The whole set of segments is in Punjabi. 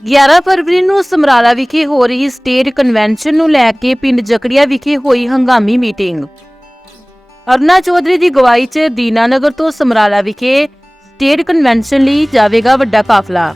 11 ਫਰਵਰੀ ਨੂੰ ਸਮਰਾਲਾ ਵਿਖੇ ਹੋ ਰਹੀ ਸਟੇਟ ਕਨਵੈਨਸ਼ਨ ਨੂੰ ਲੈ ਕੇ ਪਿੰਡ ਜਕੜੀਆ ਵਿਖੇ ਹੋਈ ਹੰਗਾਮੀ ਮੀਟਿੰਗ। ਅਰੁਣਾ ਚੌਧਰੀ ਦੀ ਗਵਾਹੀ 'ਚ ਦੀਨਾਨਗਰ ਤੋਂ ਸਮਰਾਲਾ ਵਿਖੇ ਸਟੇਟ ਕਨਵੈਨਸ਼ਨ ਲਈ ਜਾਵੇਗਾ ਵੱਡਾ ਕਾਫਲਾ।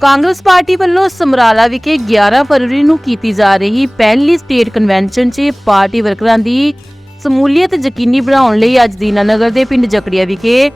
ਕਾਂਗਰਸ ਪਾਰਟੀ ਵੱਲੋਂ ਸਮਰਾਲਾ ਵਿਖੇ 11 ਫਰਵਰੀ ਨੂੰ ਕੀਤੀ ਜਾ ਰਹੀ ਪਹਿਲੀ ਸਟੇਟ ਕਨਵੈਨਸ਼ਨ 'ਚ ਪਾਰਟੀ ਵਰਕਰਾਂ ਦੀ ਸਮੂਲੀਅਤ ਯਕੀਨੀ ਬਣਾਉਣ ਲਈ ਅੱਜ ਦੀਨਾਨਗਰ ਦੇ ਪਿੰਡ ਜਕੜੀਆ ਵਿਖੇ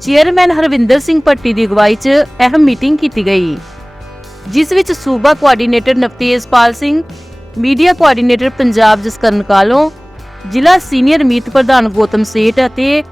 ਚੇਅਰਮੈਨ ਹਰਵਿੰਦਰ ਸਿੰਘ ਪੱਟੀ ਦੀ ਅਗਵਾਈ 'ਚ ਅਹਿਮ ਮੀਟਿੰਗ ਕੀਤੀ ਗਈ, ਜਿਸ ਵਿੱਚ ਸੂਬਾ coordinator Navtejpal Singh, media coordinator Punjab Jaskaran Kalon, ਜ਼ਿਲ੍ਹਾ ਸੀਨੀਅਰ ਮੀਤ ਪ੍ਰਧਾਨ ਗੌਤਮ ਸੇਠ ਅਤੇ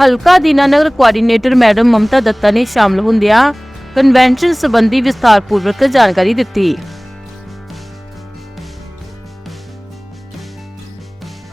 ਹਲਕਾ ਦੀਨਾਨਗਰ ਕੋਆਰਡੀਨੇਟਰ ਮੈਡਮ ਮਮਤਾ ਦੱਤਾ ਨੇ ਸ਼ਾਮਲ ਹੁੰਦਿਆਂ ਕਨਵੈਨਸ਼ਨ ਸੰਬੰਧੀ ਵਿਸਥਾਰਪੂਰਵਕ ਜਾਣਕਾਰੀ ਦਿੱਤੀ।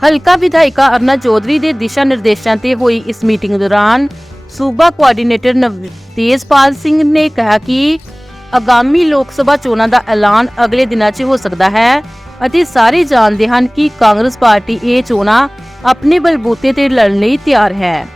ਹਲਕਾ ਵਿਧਾਇਕਾ ਅਰਨਾ ਚੌਧਰੀ ਦੇ ਦਿਸ਼ਾ ਨਿਰਦੇਸ਼ਾਂ ਤੇ ਹੋਈ ਇਸ ਮੀਟਿੰਗ ਦੌਰਾਨ ਸੂਬਾ ਕੋਆਰਡੀਨੇਟਰ ਨਵਤੇਜਪਾਲ ਸਿੰਘ ਨੇ ਕਿਹਾ ਕਿ ਆਗਾਮੀ ਲੋਕ ਸਭਾ ਚੋਣਾਂ ਦਾ ਐਲਾਨ ਅਗਲੇ ਦਿਨਾਂ 'ਚ ਹੋ ਸਕਦਾ ਹੈ ਅਤੇ ਸਾਰੇ ਜਾਣਦੇ ਹਨ ਕਿ ਕਾਂਗਰਸ ਪਾਰਟੀ ਇਹ ਚੋਣਾਂ ਆਪਣੇ ਬਲਬੂਤੇ ਤੇ ਲੜਨ ਲਈ ਤਿਆਰ ਹੈ।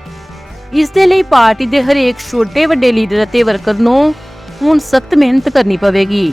ਇਸ ਦੇ ਲਈ ਪਾਰਟੀ ਦੇ ਹਰੇਕ ਛੋਟੇ ਵੱਡੇ ਲੀਡਰ ਅਤੇ ਵਰਕਰ ਨੂੰ ਹੁਣ ਸਖਤ ਮਿਹਨਤ ਕਰਨੀ ਪਵੇਗੀ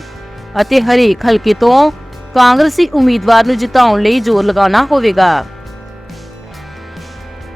ਅਤੇ ਹਰੇਕ ਹਲਕੇ ਤੋਂ ਕਾਂਗਰਸੀ ਉਮੀਦਵਾਰ ਨੂੰ ਜਿਤਾਉਣ ਲਈ ਜ਼ੋਰ ਲਗਾਉਣਾ ਹੋਵੇਗਾ।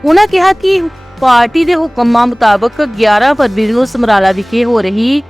ਉਹਨਾਂ ਕਿਹਾ ਕਿ ਪਾਰਟੀ ਦੇ ਹੁਕਮਾਂ ਮੁਤਾਬਕ 11 ਫਰਵਰੀ ਨੂੰ ਸਮਰਾਲਾ ਵਿਖੇ ਹੋ ਰਹੀ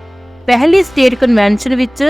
ਪਹਿਲੀ ਸਟੇਟ ਕਨਵੈਨਸ਼ਨ ਵਿੱਚ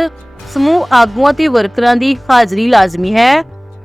ਸਮੂਹ ਆਗੂਆਂ ਤੇ ਵਰਕਰਾਂ ਦੀ ਹਾਜ਼ਰੀ ਲਾਜ਼ਮੀ ਹੈ।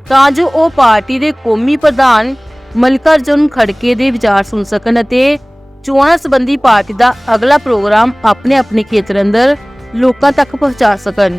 ਤਾਂ ਜੋ ਉਹ ਪਾਰਟੀ ਦੇ ਕੌਮੀ ਪ੍ਰਧਾਨ ਮਲਕਾਰਜੁਨ ਖੜਕੇ ਦੇ ਵਿਚਾਰ ਸੁਣ ਸਕਣ ਅਤੇ ਚੋਣਾਂ ਸੰਬੰਧੀ ਪਾਰਟੀ ਦਾ ਅਗਲਾ ਪ੍ਰੋਗਰਾਮ ਆਪਣੇ ਆਪਣੇ ਖੇਤਰ ਅੰਦਰ ਲੋਕਾਂ ਤੱਕ ਪਹੁੰਚਾ ਸਕਣ।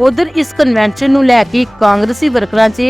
ਉਧਰ ਇਸ ਕਨਵੈਨਸ਼ਨ ਨੂੰ ਲੈ ਕੇ ਕਾਂਗਰਸੀ ਵਰਕਰਾਂ 'ਚ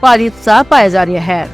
ਭਾਰੀ ਉਤਸ਼ਾਹ ਪਾਇਆ ਜਾ ਰਿਹਾ ਹੈ।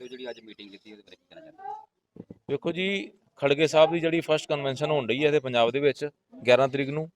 ਸਰ ਦੱਸ ਜਿਹੜੀ ਅੱਜ ਮੀਟਿੰਗ ਕੀਤੀ ਉਹਦੇ ਬਾਰੇ ਕੀ ਕਹਿਣਾ ਚਾਹੁੰਦੇ ਹੋ? ਵੇਖੋ ਜੀ, ਖੜਗੇ ਸਾਹਿਬ ਦੀ ਜਿਹੜੀ ਫਰਸਟ ਕਨਵੈਨਸ਼ਨ ਹੋਣ ਰਹੀ ਹੈ ਤੇ ਪੰਜਾਬ ਦੇ ਵਿੱਚ 11 ਤਰੀਕ ਨੂੰ,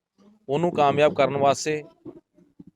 ਉਹਨੂੰ ਕਾਮਯਾਬ ਕਰਨ ਵਾਸਤੇ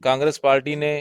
ਕਾਂਗਰਸ ਪਾਰਟੀ ਨੇ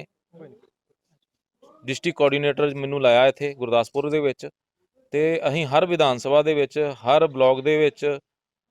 ਡਿਸਟ੍ਰਿਕਟ ਕੋਆਰਡੀਨੇਟਰ ਮੈਨੂੰ ਲਾਇਆ ਇੱਥੇ, ਗੁਰਦਾਸਪੁਰ ਦੇ ਵਿੱਚ, ਤੇ ਅਸੀਂ ਹਰ ਵਿਧਾਨ ਸਭਾ ਦੇ ਵਿੱਚ, ਹਰ ਬਲਾਕ ਦੇ ਵਿੱਚ,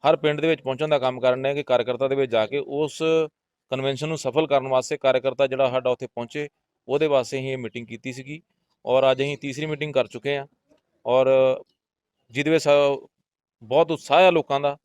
ਹਰ ਪਿੰਡ ਦੇ ਵਿੱਚ ਪਹੁੰਚਣ ਦਾ ਕੰਮ ਕਰਨ ਨੇ ਕਿ ਕਾਰਜਕਰਤਾ ਦੇ ਵਿੱਚ ਜਾ ਕੇ ਉਸ ਕਨਵੈਨਸ਼ਨ ਨੂੰ ਸਫਲ ਕਰਨ ਵਾਸਤੇ ਕਾਰਜਕਰਤਾ ਜਿਹੜਾ ਸਾਡਾ ਉੱਥੇ ਪਹੁੰਚੇ, ਉਹਦੇ ਵਾਸਤੇ ਅਸੀਂ ਇਹ ਮੀਟਿੰਗ ਕੀਤੀ ਸੀਗੀ ਔਰ ਅੱਜ ਅਸੀਂ ਤੀਸਰੀ ਮੀਟਿੰਗ ਕਰ ਚੁੱਕੇ ਹਾਂ ਔਰ ਜਿਹਦੇ ਵਿੱਚ ਸ- ਬਹੁਤ ਉਤਸ਼ਾਹ ਆ ਲੋਕਾਂ ਦਾ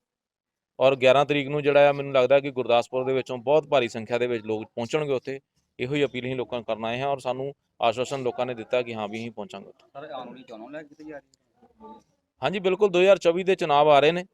ਔਰ 11 ਤਰੀਕ ਨੂੰ ਜਿਹੜਾ ਆ ਮੈਨੂੰ ਲੱਗਦਾ ਕਿ ਗੁਰਦਾਸਪੁਰ ਦੇ ਵਿੱਚੋਂ ਬਹੁਤ ਭਾਰੀ ਸੰਖਿਆ ਦੇ ਵਿੱਚ ਲੋਕ ਪਹੁੰਚਣਗੇ ਉੱਥੇ ਇਹੋ ਹੀ ਅਪੀਲ ਅਸੀਂ ਲੋਕਾਂ ਨੂੰ ਕਰਨ ਆਏ ਹਾਂ ਔਰ ਸਾਨੂੰ ਆਸ਼ਵਾਸਨ ਲੋਕਾਂ ਨੇ ਦਿੱਤਾ ਕਿ ਹਾਂ ਵੀ ਅਸੀਂ ਪਹੁੰਚਾਂਗੇ। ਸਰ ਆਉਣ ਵਾਲੀ ਚੋਣਾਂ ਲੈ ਕੇ ਜਾ ਰਹੀ ਹਾਂਜੀ ਬਿਲਕੁਲ 2024 ਦੇ ਚੁਣਾਵ ਆ ਰਹੇ ਨੇ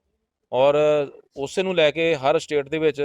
ਔਰ ਉਸੇ ਨੂੰ ਲੈ ਕੇ ਹਰ ਸਟੇਟ ਦੇ ਵਿੱਚ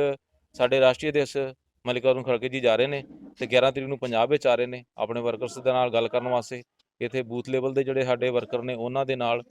ਸਾਡੇ ਰਾਸ਼ਟਰੀ ਅਧਿਕਸ਼ ਮਲਿਕਾਰਜੁਨ ਖੜਗੇ ਜੀ ਜਾ ਰਹੇ ਨੇ ਤੇ 11 ਤਰੀਕ ਨੂੰ ਪੰਜਾਬ ਵਿੱਚ ਆ ਰਹੇ ਨੇ, ਆਪਣੇ ਵਰਕਰਸ ਦੇ ਨਾਲ ਗੱਲ ਕਰਨ ਵਾਸਤੇ। ਇੱਥੇ ਬੂਥ ਲੈਵਲ ਦੇ ਜਿਹੜੇ ਸਾਡੇ ਵਰਕਰ ਨੇ, ਉਹਨਾਂ ਦੇ ਨਾਲ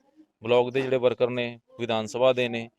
ਬਲਾਕ ਦੇ ਜਿਹੜੇ ਵਰਕਰ ਨੇ, ਵਿਧਾਨ ਸਭਾ ਦੇ ਨੇ,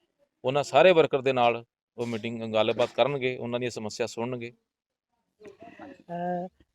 ਉਹਨਾਂ ਸਾਰੇ ਵਰਕਰ ਦੇ ਨਾਲ ਉਹ ਮੀਟਿੰਗ ਗੱਲਬਾਤ ਕਰਨਗੇ, ਉਹਨਾਂ ਦੀਆਂ ਸਮੱਸਿਆ ਸੁਣਨਗੇ।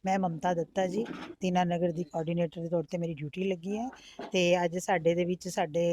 ਮੈਂ ਮਮਤਾ ਦੱਤਾ ਜੀ ਦੀਨਾ ਨਗਰ ਦੀ ਕੋਆਰਡੀਨੇਟਰ ਦੇ ਤੌਰ ਤੇ ਮੇਰੀ ਡਿਊਟੀ ਲੱਗੀ ਹੈ ਤੇ ਅੱਜ ਸਾਡੇ ਦੇ ਵਿੱਚ ਸਾਡੇ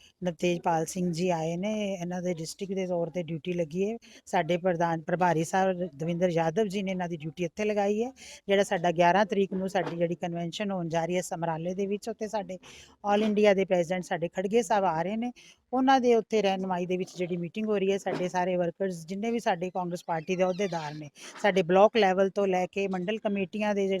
ਨਵਤੇਜਪਾਲ ਸਿੰਘ ਜੀ ਆਏ ਨੇ, ਇਹਨਾਂ ਦੇ ਡਿਸਟ੍ਰਿਕਟ ਦੇ ਤੌਰ ਤੇ ਡਿਊਟੀ ਲੱਗੀ ਹੈ, ਸਾਡੇ ਪ੍ਰਧਾਨ ਪ੍ਰਭਾਰੀ ਸਾਹਿਬ ਦਵਿੰਦਰ ਯਾਦਵ ਜੀ ਨੇ ਇਹਨਾਂ ਦੀ ਡਿਊਟੀ ਇੱਥੇ ਲਗਾਈ ਹੈ, ਜਿਹੜਾ ਸਾਡਾ 11 ਤਰੀਕ ਨੂੰ ਸਾਡੀ ਜਿਹੜੀ ਕਨਵੈਨਸ਼ਨ ਹੋਣ ਜਾ ਰਹੀ ਹੈ ਸਮਰਾਲੇ ਦੇ ਵਿੱਚ, ਉੱਥੇ ਸਾਡੇ ਆਲ ਇੰਡੀਆ ਦੇ ਪ੍ਰੈਜ਼ੀਡੈਂਟ ਸਾਡੇ ਖੜਗੇ ਸਾਹਿਬ ਆ ਰਹੇ ਨੇ ਉਹਨਾਂ ਦੇ ਉੱਥੇ ਰਹਿਨਮਾਈ ਦੇ ਵਿੱਚ ਜਿਹੜੀ ਮੀਟਿੰਗ ਹੋ ਰਹੀ ਹੈ, ਸਾਡੇ ਸਾਰੇ ਵਰਕਰਸ ਜਿੰਨੇ ਵੀ ਸਾਡੇ ਕਾਂਗਰਸ ਪਾਰਟੀ ਦੇ ਅਹੁਦੇਦਾਰ ਨੇ, ਸਾਡੇ ਬਲਾਕ ਲੈਵਲ ਤੋਂ ਲੈ ਕੇ ਮੰਡਲ ਕਮੇਟੀਆਂ ਦੇ ਜਿਹੜੇ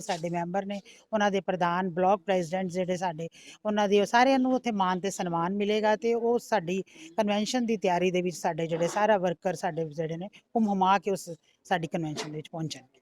ਸਾਡੇ ਮੈਂਬਰ ਨੇ, ਉਹਨਾਂ ਦੇ ਪ੍ਰਧਾਨ ਬਲਾਕ ਪ੍ਰੈਜ਼ੀਡੈਂਟ ਜਿਹੜੇ ਸਾਡੇ, ਉਹਨਾਂ ਦੇ ਉਹ ਸਾਰਿਆਂ ਨੂੰ ਉੱਥੇ ਮਾਨ ਤੇ ਸਨਮਾਨ ਮਿਲੇਗਾ ਤੇ ਉਹ ਸਾਡੀ ਕਨਵੈਨਸ਼ਨ ਦੀ ਤਿਆਰੀ ਦੇ ਵਿੱਚ ਸਾਡੇ ਜਿਹੜੇ ਸਾਰਾ ਵਰਕਰ ਸਾਡੇ ਜਿਹੜੇ ਨੇ ਉਹ ਹੁਮਾ ਕੇ ਉਸ ਸਾਡੀ ਕਨਵੈਨਸ਼ਨ ਦੇ ਵਿੱਚ ਪਹੁੰਚਣਗੇ।